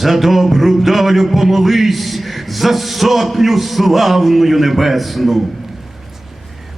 За добру долю помолись, за сотню славною небесну.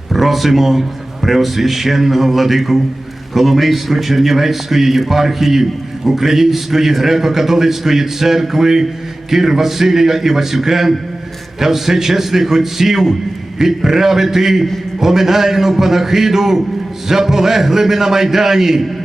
Просимо Преосвященного владику Коломийсько-Чернівецької єпархії Української греко-католицької церкви Кір Василія Івасюка та всечесних отців відправити поминальну панахиду за полеглими на Майдані.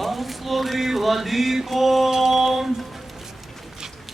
Благослови, владико,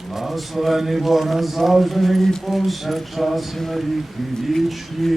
Благословений Бог назавжди, нині повсякчас і на віки вічні.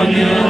Panie.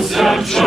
повсякчас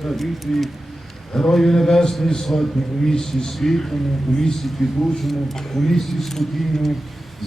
твоїх, Герою Небесної Сотні, у місті світлому, у місті квітучому, у місті спокійному,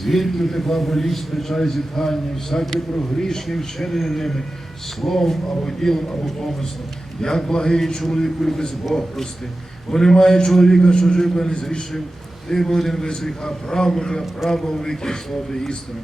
звідки текла болість, печаль зітхання, всяке прогрішне вчинення ними, словом або ділом, або помислом, як благий чоловіку і без Бог прости, бо немає чоловіка, що жив би не зрішив, ти один без гріха, правда, правда у віки слово істину.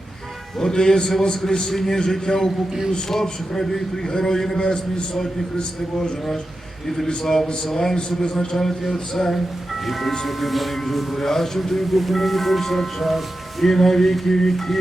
Єси воскресіння і життя у купі усопших рабів твій герої Небесної Сотні, Христи Боже наш, і тобі славу посилаємо себе значально Ти Отцем, і присвятим на ним животворящим Ти духом нині повсякчас, і на віки віків.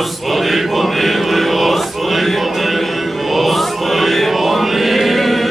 Господи, помилуй, Господи, помилуй, Господи, помилуй,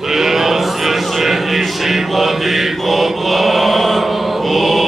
ти освященніший владико, благослови.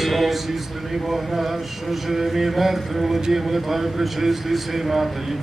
Слав істини Бога, що живі і мертві, володіє, молитвами причисти сій матері,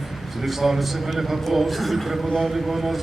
Слава себе, апостолів, преподавлі Бога нас,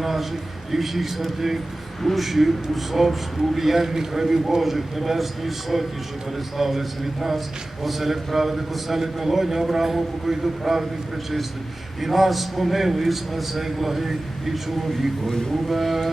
наших і всіх святих, душі усопств, убієнних рабів Божих, небесної сотні, що переславляться від нас, оселях праведних, оселях мелоні, Аврааму, покої до праведних пречистих, і нас помилуй, і спаси, благий, і чоловіко любе.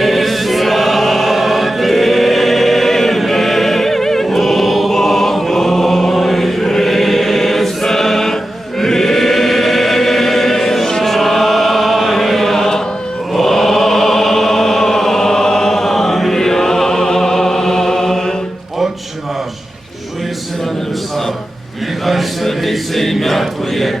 Ім'я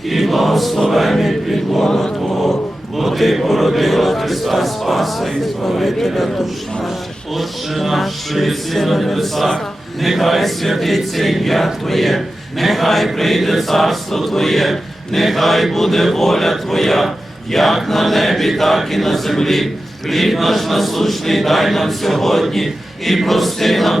і благословений підлона Твого, бо ти породила Христа Спаса і Збавителя душ наших. Отче наш, що єси на небесах, нехай святиться ім'я Твоє, нехай прийде царство Твоє, нехай буде воля Твоя, як на небі, так і на землі. Хліб наш насущний дай нам сьогодні, і прости нам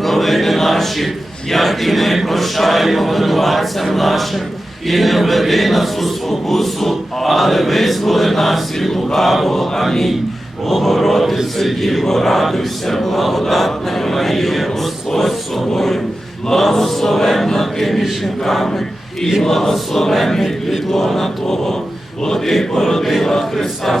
провини наші, як і ми прощаємо винуватцям нашим, і не введи нас у спокусу, але визволи нас від лукавого. Амінь. Богородице, Діво, радуйся, благодатна Марія, Господь з тобою, благословенна ти між жінками, і благословенний плідлона Твого, бо ти породила Христа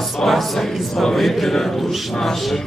Спаса і Збавителя душ наших.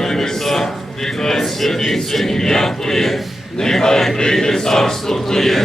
на небесах, нехай святиться ім'я Твоє, нехай прийде царство Твоє,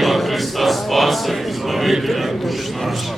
ти Христа Спаса і Збавителя душ наших.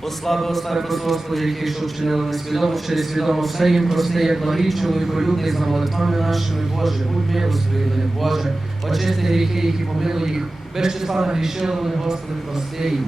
Послави остави про Господи, який що вчинили несвідомо, через свідомо все їм прости, як благий чоловіколюбний, за молитвами нашими, Боже, будь милостивий, Боже, очисти гріхи, які помилуй їх, без числа нагрішили вони, Господи, прости їм.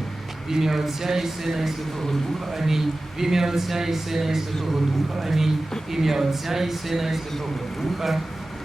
В ім'я Отця і Сина і Святого Духа, Амінь. В ім'я Отця і Сина і Святого Духа, Амінь. В ім'я Отця і Сина і Святого Духа,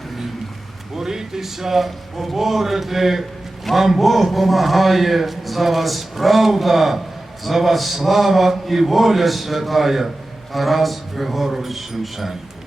Амінь. Борітеся, поборете, вам Бог помагає, за вас правда, за вас слава і воля святая, Тарас Григорович Шевченко.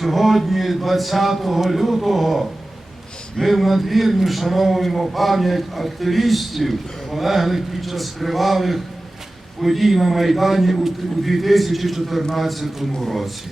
Сьогодні, 20 лютого, ми в надвірні вшановуємо пам'ять активістів, полеглих під час кривавих подій на Майдані у 2014 році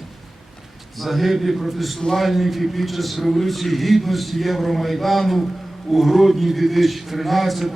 загиблі протестувальники під час Революції Гідності Євромайдану у грудні 2013,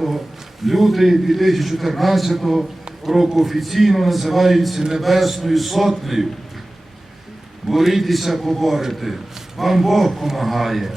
лютий 2014 року офіційно називаються Небесною Сотнею. Борітеся поборете, вам Бог помагає.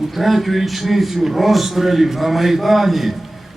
У третю річницю розстрілів на Майдані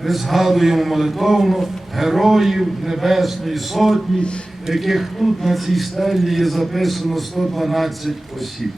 ми згадуємо молитовно героїв Небесної Сотні, яких тут на цій стелі є записано 112 осіб.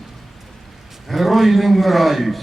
Герої не вмирають,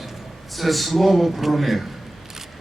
це слово про них.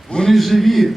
Вони живі,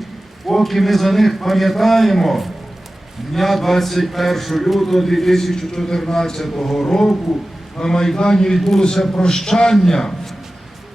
поки ми за них пам'ятаємо. Дня 21 лютого 2014 року на Майдані відбулося прощання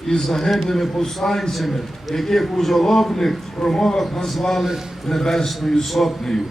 із загиблими повстанцями, яких у жалобних промовах назвали Небесною Сотнею.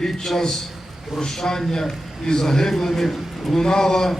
Під час прощання із загиблими лунала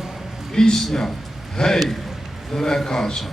пісня Гей, Кача.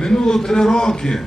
Минуло три роки,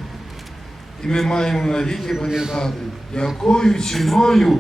і ми маємо навіки пам'ятати, якою ціною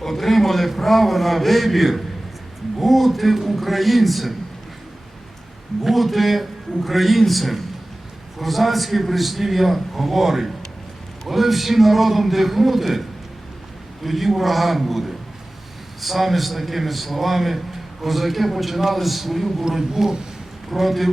отримали право на вибір бути українцем. Бути українцем. Козацьке прислів'я говорить, коли всім народом дихнути, тоді ураган буде. Саме з такими словами козаки починали свою боротьбу проти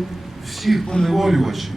всіх поневолювачів.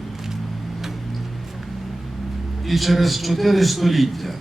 І через чотири століття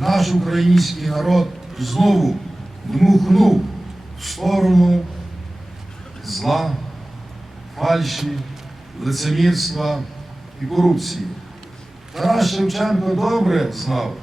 наш український народ знову дмухнув в сторону зла, фальші, лицемірства і корупції. Тарас Шевченко добре знав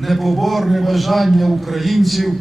непоборне бажання українців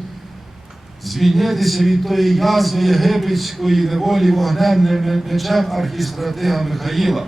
звільнитися від тої язви єгипетської неволі вогненним мечем архістратига Михаїла.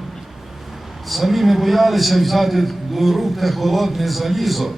Самі ми боялися взяти до рук те холодне залізо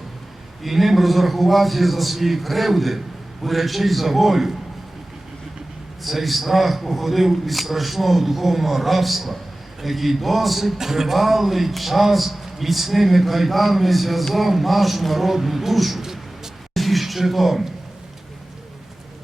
і ним розрахуватися за свої кривди, борячись за волю. Цей страх походив від страшного духовного рабства, який досить тривалий час міцними кайданами зв'язав нашу народну душу. Зі щитом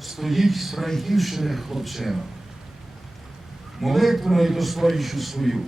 стоїть з Франківщини хлопчина. Молитву найдостойнішу свою.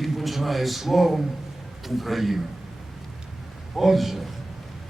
Він починає словом України. Отже,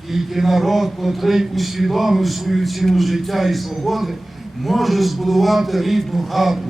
тільки народ, котрий усвідомив свою ціну життя і свободи, може збудувати рідну хату,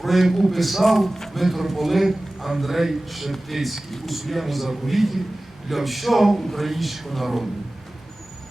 про яку писав митрополит Андрей Шептицький у своєму заповіті для всього українського народу.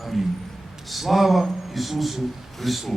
Амінь. Слава Ісусу Христу!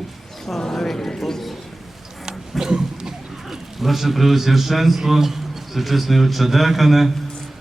Ваше Преосвященство, Всечесний Отче Декане,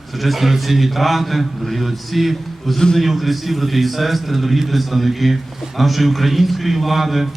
Всечесні отці Нітрати, дорогі отці, возлюблені у Христі, брати і сестри, дорогі представники нашої української влади.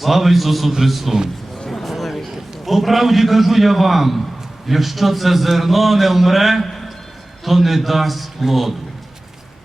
Слава Ісусу Христу! По правді кажу я вам, якщо це зерно не вмре, то не дасть плоду.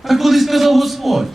Так колись сказав Господь.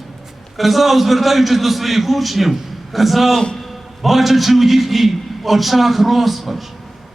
Казав, звертаючись до своїх учнів, казав, бачачи у їхніх очах розпач.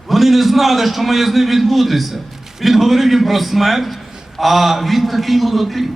Вони не знали, що має з ним відбутися. Він говорив їм про смерть, а він такий молодий.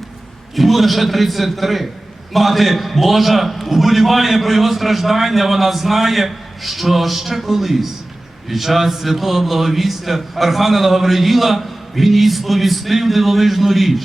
Йому лише 33. Мати Божа вболіває про його страждання, вона знає, що ще колись, під час святого благовістя Архангела Гавриїла, він їй сповістив дивовижну річ,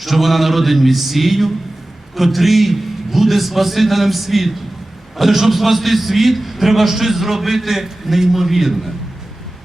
що вона народить Месію, котрий буде Спасителем світу. Але щоб спасти світ, треба щось зробити неймовірне.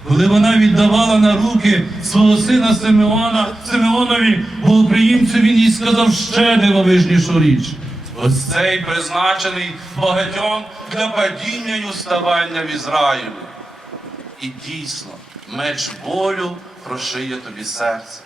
Коли вона віддавала на руки свого сина Симеона, Симеонові, богоприємцю, він їй сказав ще дивовижнішу річ. Ось цей призначений багатьом для падіння й уставання в Ізраїлі. І дійсно, меч болю прошиє тобі серце.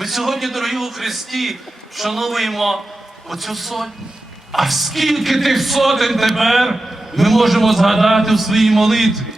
Ми сьогодні, дорогі у Христі, вшановуємо оцю сотню. А скільки тих сотень тепер ми можемо згадати в своїй молитві?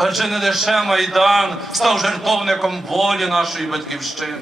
Адже не лише Майдан став жертовником волі нашої батьківщини.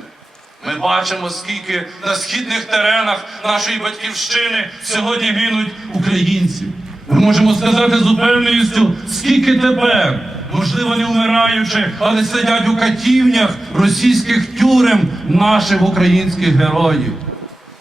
Ми бачимо, скільки на східних теренах нашої батьківщини сьогодні гинуть українців. Ми можемо сказати з упевненістю, скільки тепер, можливо, не вмираючи, але сидять у катівнях російських тюрем наших українських героїв.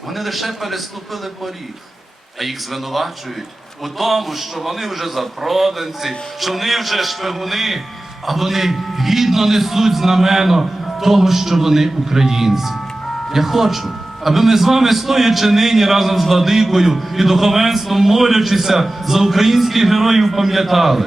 Вони лише переступили поріг, а їх звинувачують у тому, що вони вже запроданці, що вони вже шпигуни, а вони гідно несуть знамено того, що вони українці. Я хочу, аби ми з вами, стоячи нині разом з владикою і духовенством, молячися за українських героїв, пам'ятали,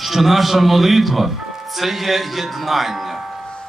що наша молитва це є єднання.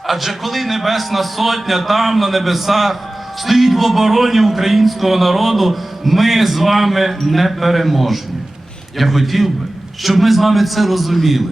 Адже коли Небесна Сотня там на небесах стоїть в обороні українського народу, ми з вами не переможні. Я хотів би, щоб ми з вами це розуміли.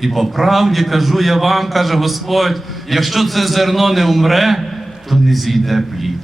І по правді кажу я вам, каже Господь, якщо це зерно не умре, то не зійде плід.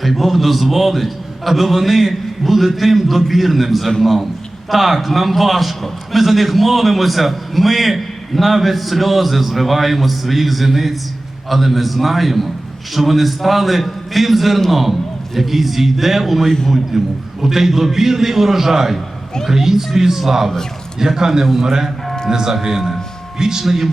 Хай Бог дозволить, аби вони були тим добірним зерном. Так, нам важко. Ми за них молимося. Ми навіть сльози зриваємо з своїх зіниць, але ми знаємо, що вони стали тим зерном, який зійде у майбутньому, у той добірний урожай української слави, яка не умре, не загине. Вічна їм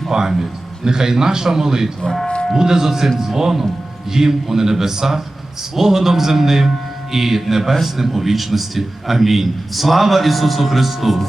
пам'ять. Нехай наша молитва буде за цим дзвоном їм у небесах, спогадом земним і небесним у вічності. Амінь. Слава Ісусу Христу!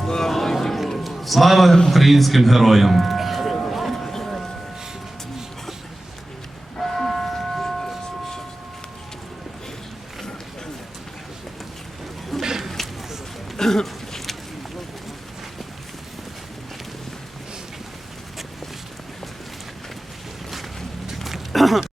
Слава українським героям!